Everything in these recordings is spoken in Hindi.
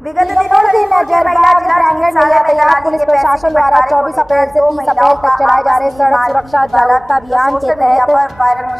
विगत दिनों में नजरबाज प्रांगण में यातायात पुलिस प्रशासन द्वारा 24 अप्रैल से 30 अप्रैल तक चलाए जा रहे सड़क सुरक्षा जागरूकता अभियान के तहत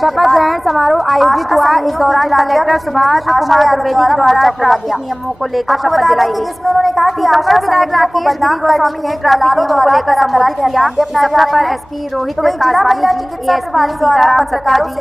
शपथ ग्रहण समारोह आयोजित हुआ। इस दौरान कलेक्टर सुभाष कुमार द्विवेदी द्वारा ट्रैफ़िक नियमों को लेकर शपथ दिलाई गई। जिसमें उन्होंने कहा कि आशा विधायक राकेश गोस्वामी ने ट्रैफ़िक नियमों को लेकर संबोधित किया इस अवसर पर SP Rohit Kaswani ji ASP Sitaram Satya ji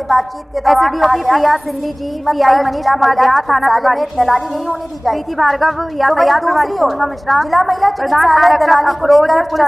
SDOP Priya Sindhi ji PI Manish Kumar Jha थाना प्रभारी प्रीति भार्गव यातायात प्रभारी पूर्णिमा मिश्रा प्रधान आरक्षक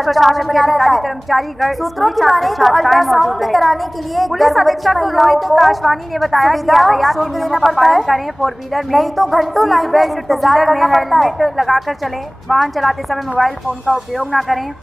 प्रशासन के अधिकारी कर्मचारी सूत्रों की माने तो अल्ट्रासाउंड कराने के लिए पुलिस अधीक्षक रोहित काशवानी ने बताया कि यातायात के नियमों का पालन करें फोर व्हीलर में नहीं तो घंटों लाइन में इंतज़ार। हेलमेट लगाकर चलें वाहन चलाते समय मोबाइल फ़ोन का उपयोग ना करें।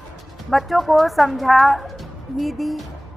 बच्चों को समझा ही दी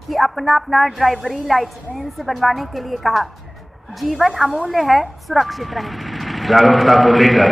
कि अपना अपना ड्राइवरी लाइसेंस बनवाने के लिए कहा जीवन अमूल्य है सुरक्षित रहें। जागरूकता को लेकर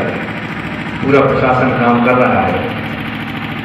पूरा प्रशासन काम कर रहा है।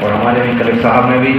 और हमारे कलेक्टर साहब ने भी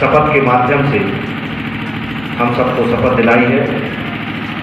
शपथ के माध्यम से हम सबको शपथ दिलाई है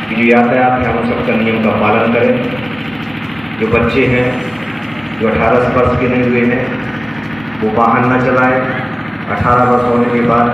कि जो यातायात है, हम सबका नियम का पालन करें। जो बच्चे हैं, जो 18 वर्ष के नहीं हुए हैं, वो वाहन न चलाएँ। 18 वर्ष होने के बाद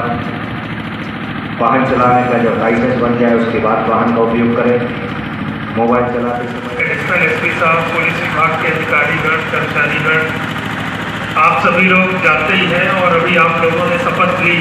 वाहन चलाने का जब लाइसेंस बन जाए, उसके बाद वाहन का उपयोग करें। मोबाइल चलाते समय एडिशनल एसपी साहब, पुलिस विभाग के अधिकारीगण, कर्मचारीगण, आप सभी लोग जानते ही हैं और अभी आप लोगों ने शपथ ली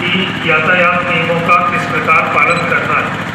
कि यातायात नियमों का किस प्रकार पालन करना है।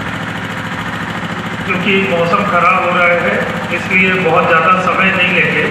क्योंकि मौसम खराब हो रहा है, इसलिए बहुत ज़्यादा समय नहीं लेंगे।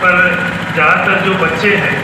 पर ज़्यादातर जो बच्चे हैं,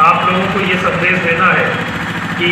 आप लोगों को ये संदेश देना है कि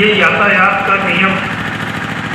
ये यातायात का नियम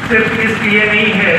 सिर्फ़ इसलिए नहीं है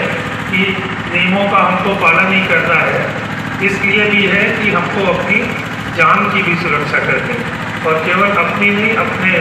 कि नियमों का हमको पालन नहीं करना है। इसलिए भी है कि हमको अपनी जान की भी सुरक्षा करनी है और केवल अपनी नहीं, अपने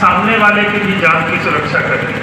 सामने वाले की भी जान की सुरक्षा करनी है।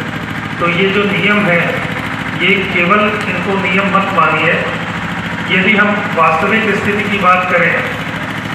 तो ये जो नियम है, ये केवल इनको नियम मत मानिए। यदि हम वास्तविक स्थिति की बात करें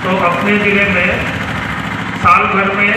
तो अपने ज़िले में साल भर में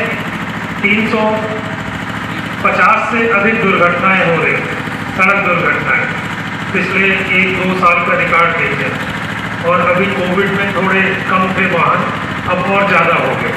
350 से अधिक दुर्घटनाएँ हो रही सड़क दुर्घटनाएँ। पिछले एक दो साल का रिकॉर्ड देखें और अभी कोविड में थोड़े कम थे वाहन अब और ज़्यादा हो गए।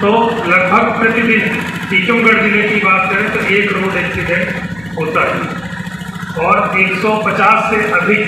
तो लगभग प्रतिदिन टीकमगढ़ ज़िले की बात करें तो एक रोड एक्सीडेंट होता है। और 150 से अधिक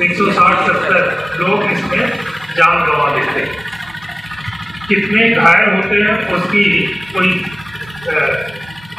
160 70 लोग इसमें जान गंवा देते हैं। कितने घायल होते हैं, उसकी कोई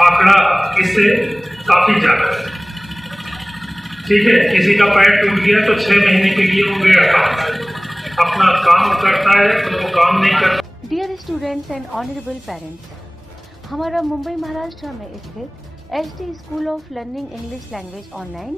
आंकड़ा इससे काफ़ी ज़्यादा है। ठीक है, किसी का पैर टूट गया तो छः महीने के लिए वो गया काम अपना काम करता है तो वो काम नहीं करता। Dear students and honourable parents हमारा मुंबई महाराष्ट्र में स्थित S school of learning English language online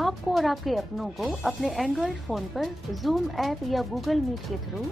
आपको और आपके अपनों को अपने एंड्रॉयड फ़ोन पर जूम ऐप या गूगल मीट के थ्रू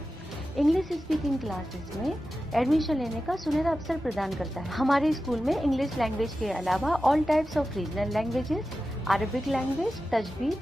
इंग्लिश स्पीकिंग क्लासेस में एडमिशन लेने का सुनहरा अवसर प्रदान करता है। हमारे स्कूल में इंग्लिश लैंग्वेज के अलावा all types of regional languages Arabic language तजवीज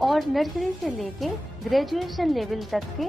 और नर्सरी से लेके ग्रेजुएशन लेवल तक के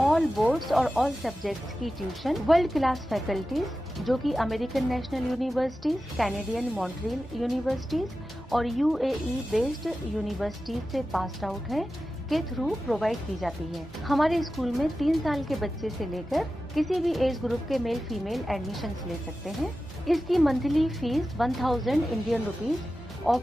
ऑल बोर्ड्स और ऑल सब्जेक्ट्स की ट्यूशन वर्ल्ड क्लास फैकल्टीज जो कि American national universities Canadian Montreal universities और यूएई बेस्ड यूनिवर्सिटीज से पास आउट हैं। के थ्रू प्रोवाइड की जाती है। हमारे स्कूल में तीन साल के बच्चे से लेकर किसी भी एज ग्रुप के मेल फीमेल एडमिशन ले सकते हैं। इसकी मंथली फ़ीस 1000 इंडियन रुपीज़ और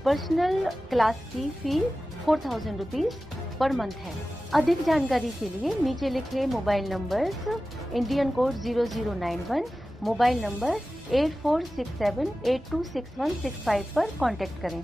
पर्सनल क्लास की fee four thousand rupees per month है। अधिक जानकारी के लिए नीचे लिखे mobile numbers Indian code 0091 mobile number 8467826165 पर कांटेक्ट करें।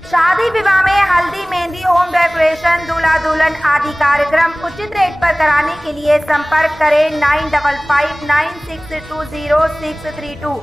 शादी विवाह में हल्दी, मेहंदी, होम डेकोरेशन दूल्हा दुल्हन आदि कार्यक्रम उचित रेट पर कराने के लिए संपर्क करें nine double five nine six two zero six three two.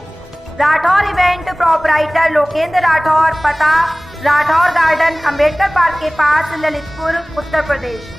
Rathore event proprietor Lokendra Rathore, पता, राठौर गार्डन, अंबेडकर पार्क के पास, ललितपुर, उत्तर प्रदेश।